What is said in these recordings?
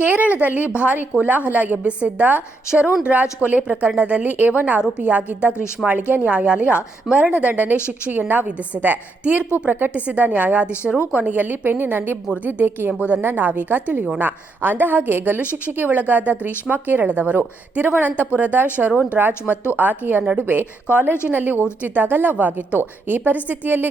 ಕೇರಳದಲ್ಲಿ ಭಾರಿ ಕೋಲಾಹಲ ಎಬ್ಬಿಸಿದ್ದ ಶರೋನ್ ರಾಜ್ ಕೊಲೆ ಪ್ರಕರಣದಲ್ಲಿ ಏವನ್ ಆರೋಪಿಯಾಗಿದ್ದ ಗ್ರೀಷ್ಮಾಳಿಗೆ ನ್ಯಾಯಾಲಯ ಮರಣದಂಡನೆ ಶಿಕ್ಷೆಯನ್ನ ವಿಧಿಸಿದೆ. ತೀರ್ಪು ಪ್ರಕಟಿಸಿದ ನ್ಯಾಯಾಧೀಶರು ಕೊನೆಯಲ್ಲಿ ಪೆನ್ನಿನ ನಿಬ್ ಮುರಿದಿದ್ದೇಕೆ ಎಂಬುದನ್ನು ನಾವೀಗ ತಿಳಿಯೋಣ. ಅಂದಹಾಗೆ ಗಲ್ಲು ಶಿಕ್ಷೆಗೆ ಒಳಗಾದ ಗ್ರೀಷ್ಮಾ ಕೇರಳದವರು. ತಿರುವನಂತಪುರದ ಶರೋನ್ ರಾಜ್ ಮತ್ತು ಆಕೆಯ ನಡುವೆ ಕಾಲೇಜಿನಲ್ಲಿ ಓದುತ್ತಿದ್ದಾಗ ಲವ್ ಆಗಿತ್ತು ಈ ಪರಿಸ್ಥಿತಿಯಲ್ಲಿ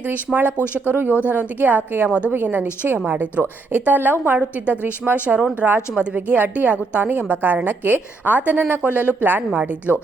ಗ್ರೀಷ್ಮಾಳ ಪೋಷಕರು ಯೋಧನೊಂದಿಗೆ ಆಕೆಯ ಮದುವೆಯನ್ನು ನಿಶ್ಚಯ ಮಾಡಿದ್ರು. ಇತ್ತ ಲವ್ ಮಾಡುತ್ತಿದ್ದ ಗ್ರೀಷ್ಮಾ, ಶರೋನ್ ರಾಜ್ ಮದುವೆಗೆ ಅಡ್ಡಿಯಾಗುತ್ತಾನೆ ಎಂಬ ಕಾರಣಕ್ಕೆ ಆತನನ್ನ ಕೊಲ್ಲಲು ಪ್ಲಾನ್ ಮಾಡಿದ್ಲು.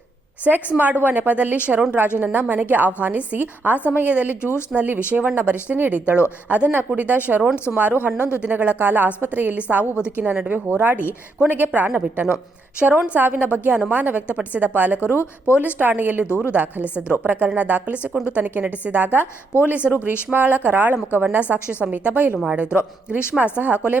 ಸೆಕ್ಸ್ ಮಾಡುವ ನೆಪದಲ್ಲಿ ಶರೋಣ್ ರಾಜನನ್ನ ಮನೆಗೆ ಆಹ್ವಾನಿಸಿ ಆ ಸಮಯದಲ್ಲಿ ಜ್ಯೂಸ್ನಲ್ಲಿ ವಿಷಯವನ್ನ ಬರಿಸಿ ನೀಡಿದ್ದಳು. ಅದನ್ನ ಕುಡಿದ ಶರೋಣ್ ಸುಮಾರು ಹನ್ನೊಂದು ದಿನಗಳ ಕಾಲ ಆಸ್ಪತ್ರೆಯಲ್ಲಿ ಸಾವು ಬದುಕಿನ ನಡುವೆ ಹೋರಾಡಿ ಕೊನೆಗೆ ಪ್ರಾಣ ಬಿಟ್ಟನು. ಶರೋನ್ ಸಾವಿನ ಬಗ್ಗೆ ಅನುಮಾನ ವ್ಯಕ್ತಪಡಿಸಿದ ಪಾಲಕರು ಪೊಲೀಸ್ ಠಾಣೆಯಲ್ಲಿ ದೂರು ದಾಖಲಿಸಿದ್ರು. ಪ್ರಕರಣ ದಾಖಲಿಸಿಕೊಂಡು ತನಿಖೆ ನಡೆಸಿದಾಗ ಪೊಲೀಸರು ಗ್ರೀಷ್ಮಾಳ ಕರಾಳ ಮುಖವನ್ನ ಸಾಕ್ಷಿ ಸಮೇತ ಬಯಲು ಮಾಡಿದ್ರು. ಗ್ರೀಷ್ಮಾ ಸಹ ಕೊಲೆ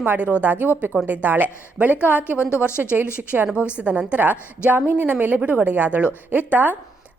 ಮಾಡಿರುವುದಾಗಿ ಒಪ್ಪಿಕೊಂಡಿದ್ದಾಳೆ. ಬಳಿಕ ಆಕೆ ಒಂದು ವರ್ಷ ಜೈಲು ಶಿಕ್ಷೆ ಅನುಭವಿಸಿದ ನಂತರ ಜಾಮೀನಿನ ಮೇಲೆ ಬಿಡುಗಡೆಯಾದಳು. ಇತ್ತ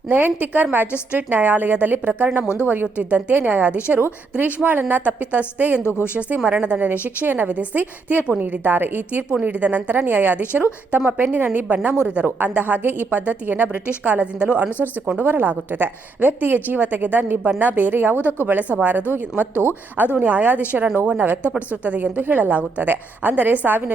ನಯಂಟಿಕರ್ ಮ್ಯಾಜಿಸ್ಟ್ರೇಟ್ ನ್ಯಾಯಾಲಯದಲ್ಲಿ ಪ್ರಕರಣ ಮುಂದುವರಿಯುತ್ತಿದ್ದಂತೆ ನ್ಯಾಯಾಧೀಶರು ಗ್ರೀಷ್ಮಾಳನ್ನ ತಪ್ಪಿತಸ್ಥೆ ಎಂದು ಘೋಷಿಸಿ ಮರಣದಂಡನೆ ಶಿಕ್ಷೆಯನ್ನು ವಿಧಿಸಿ ತೀರ್ಪು ನೀಡಿದ್ದಾರೆ. ಈ ತೀರ್ಪು ನೀಡಿದ ನಂತರ ನ್ಯಾಯಾಧೀಶರು ತಮ್ಮ ಪೆನ್ನಿನ ನಿಬ್ಬಣ್ಣ ಮುರಿದರು. ಅಂದಹಾಗೆ ಈ ಪದ್ಧತಿಯನ್ನು ಬ್ರಿಟಿಷ್ ಕಾಲದಿಂದಲೂ ಅನುಸರಿಸಿಕೊಂಡು ಬರಲಾಗುತ್ತಿದೆ. ವ್ಯಕ್ತಿಯ ಜೀವ ತೆಗೆದ ನಿಬ್ಬಣ್ಣ ಬೇರೆ ಯಾವುದಕ್ಕೂ ಬಳಸಬಾರದು ಮತ್ತು ಅದು ನ್ಯಾಯಾಧೀಶರ ನೋವನ್ನು ವ್ಯಕ್ತಪಡಿಸುತ್ತದೆ ಎಂದು ಹೇಳಲಾಗುತ್ತದೆ. ಅಂದರೆ ಸಾವಿನ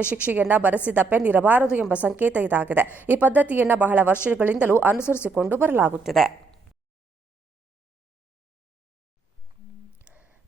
ಶಿಕ್ಷೆಯನ್ನ ಬರೆಸಿದ ಪೆನ್ ಇರಬಾರದು ಎಂಬ ಸಂಕೇತ ಇದಾಗಿದೆ. ಈ ಪದ್ಧತಿಯನ್ನು ಬಹಳ ವರ್ಷಗಳಿಂದಲೂ ಅನುಸರಿಸಿಕೊಂಡು ಬರಲಾಗುತ್ತಿದೆ. looked at that.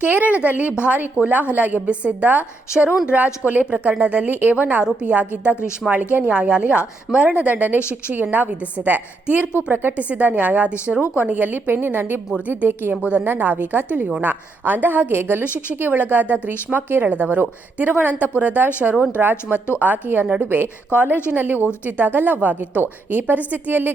ಕೇರಳದಲ್ಲಿ ಭಾರಿ ಕೋಲಾಹಲ ಎಬ್ಬಿಸಿದ್ದ ಶರೋನ್ ರಾಜ್ ಕೊಲೆ ಪ್ರಕರಣದಲ್ಲಿ ಏವನ್ ಆರೋಪಿಯಾಗಿದ್ದ ಗ್ರೀಷ್ಮಾಳಿಗೆ ನ್ಯಾಯಾಲಯ ಮರಣದಂಡನೆ ಶಿಕ್ಷೆಯನ್ನ ವಿಧಿಸಿದೆ. ತೀರ್ಪು ಪ್ರಕಟಿಸಿದ ನ್ಯಾಯಾಧೀಶರು ಕೊನೆಯಲ್ಲಿ ಪೆನ್ನಿನ ನಿಬ್ ಮುರಿದಿದ್ದೇಕೆ ಎಂಬುದನ್ನು ನಾವೀಗ ತಿಳಿಯೋಣ. ಅಂದಹಾಗೆ ಗಲ್ಲು ಶಿಕ್ಷೆಗೆ ಒಳಗಾದ ಗ್ರೀಷ್ಮಾ ಕೇರಳದವರು. ತಿರುವನಂತಪುರದ ಶರೋನ್ ರಾಜ್ ಮತ್ತು ಆಕೆಯ ನಡುವೆ ಕಾಲೇಜಿನಲ್ಲಿ ಓದುತ್ತಿದ್ದಾಗ ಲವ್ ಆಗಿತ್ತು ಈ ಪರಿಸ್ಥಿತಿಯಲ್ಲಿ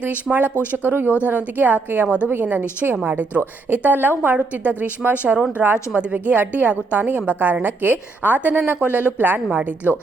ಗ್ರೀಷ್ಮಾಳ ಪೋಷಕರು ಯೋಧರೊಂದಿಗೆ ಆಕೆಯ ಮದುವೆಯನ್ನು ನಿಶ್ಚಯ ಮಾಡಿದ್ರು. ಇತ್ತ ಲವ್ ಮಾಡುತ್ತಿದ್ದ ಗ್ರೀಷ್ಮಾ, ಶರೋನ್ ರಾಜ್ ಮದುವೆಗೆ ಅಡ್ಡಿಯಾಗುತ್ತಾನೆ ಎಂಬ ಕಾರಣಕ್ಕೆ ಆತನನ್ನ ಕೊಲ್ಲಲು ಪ್ಲಾನ್ ಮಾಡಿದ್ಲು.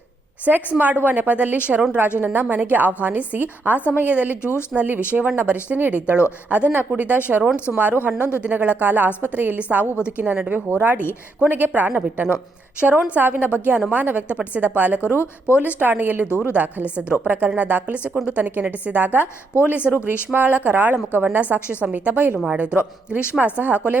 ಸೆಕ್ಸ್ ಮಾಡುವ ನೆಪದಲ್ಲಿ ಶರೋಣ್ ರಾಜನನ್ನ ಮನೆಗೆ ಆಹ್ವಾನಿಸಿ ಆ ಸಮಯದಲ್ಲಿ ಜ್ಯೂಸ್ನಲ್ಲಿ ವಿಷಯವನ್ನ ಬರಿಸಿ ನೀಡಿದ್ದಳು. ಅದನ್ನ ಕುಡಿದ ಶರೋಣ್ ಸುಮಾರು ಹನ್ನೊಂದು ದಿನಗಳ ಕಾಲ ಆಸ್ಪತ್ರೆಯಲ್ಲಿ ಸಾವು ಬದುಕಿನ ನಡುವೆ ಹೋರಾಡಿ ಕೊನೆಗೆ ಪ್ರಾಣ ಬಿಟ್ಟನು. ಶರೋನ್ ಸಾವಿನ ಬಗ್ಗೆ ಅನುಮಾನ ವ್ಯಕ್ತಪಡಿಸಿದ ಪಾಲಕರು ಪೊಲೀಸ್ ಠಾಣೆಯಲ್ಲಿ ದೂರು ದಾಖಲಿಸಿದ್ರು. ಪ್ರಕರಣ ದಾಖಲಿಸಿಕೊಂಡು ತನಿಖೆ ನಡೆಸಿದಾಗ ಪೊಲೀಸರು ಗ್ರೀಷ್ಮಾಳ ಕರಾಳ ಮುಖವನ್ನ ಸಾಕ್ಷಿ ಸಮೇತ ಬಯಲು ಮಾಡಿದ್ರು. ಗ್ರೀಷ್ಮಾ ಸಹ ಕೊಲೆ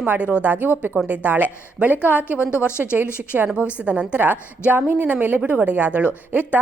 ಮಾಡಿರುವುದಾಗಿ ಒಪ್ಪಿಕೊಂಡಿದ್ದಾಳೆ. ಬಳಿಕ ಆಕೆ ಒಂದು ವರ್ಷ ಜೈಲು ಶಿಕ್ಷೆ ಅನುಭವಿಸಿದ ನಂತರ ಜಾಮೀನಿನ ಮೇಲೆ ಬಿಡುಗಡೆಯಾದಳು. ಇತ್ತ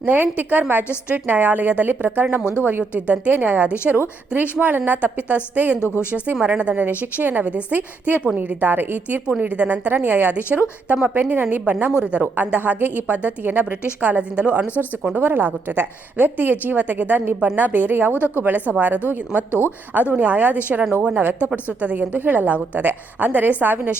ನಯಂಟಿಕರ್ ಮ್ಯಾಜಿಸ್ಟ್ರೇಟ್ ನ್ಯಾಯಾಲಯದಲ್ಲಿ ಪ್ರಕರಣ ಮುಂದುವರಿಯುತ್ತಿದ್ದಂತೆ ನ್ಯಾಯಾಧೀಶರು ಗ್ರೀಷ್ಮಾಳನ್ನ ತಪ್ಪಿತಸ್ಥೆ ಎಂದು ಘೋಷಿಸಿ ಮರಣದಂಡನೆ ಶಿಕ್ಷೆಯನ್ನು ವಿಧಿಸಿ ತೀರ್ಪು ನೀಡಿದ್ದಾರೆ. ಈ ತೀರ್ಪು ನೀಡಿದ ನಂತರ ನ್ಯಾಯಾಧೀಶರು ತಮ್ಮ ಪೆನ್ನಿನ ನಿಬ್ಬಣ್ಣ ಮುರಿದರು. ಅಂದಹಾಗೆ ಈ ಪದ್ಧತಿಯನ್ನು ಬ್ರಿಟಿಷ್ ಕಾಲದಿಂದಲೂ ಅನುಸರಿಸಿಕೊಂಡು ಬರಲಾಗುತ್ತಿದೆ. ವ್ಯಕ್ತಿಯ ಜೀವ ತೆಗೆದ ನಿಬ್ಬಣ್ಣ ಬೇರೆ ಯಾವುದಕ್ಕೂ ಬಳಸಬಾರದು ಮತ್ತು ಅದು ನ್ಯಾಯಾಧೀಶರ ನೋವನ್ನು ವ್ಯಕ್ತಪಡಿಸುತ್ತದೆ ಎಂದು ಹೇಳಲಾಗುತ್ತದೆ. ಅಂದರೆ ಸಾವಿನ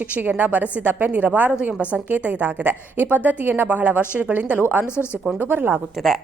ಶಿಕ್ಷೆಯನ್ನ ಬರೆಸಿದ ಪೆನ್ ಇರಬಾರದು ಎಂಬ ಸಂಕೇತ ಇದಾಗಿದೆ. ಈ ಪದ್ಧತಿಯನ್ನು ಬಹಳ ವರ್ಷಗಳಿಂದಲೂ ಅನುಸರಿಸಿಕೊಂಡು ಬರಲಾಗುತ್ತಿದೆ. ಆಗುತ್ತಿದೆ